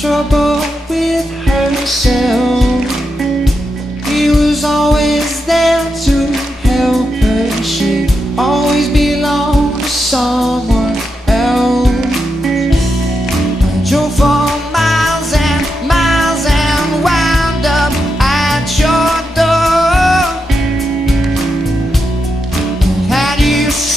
trouble with herself.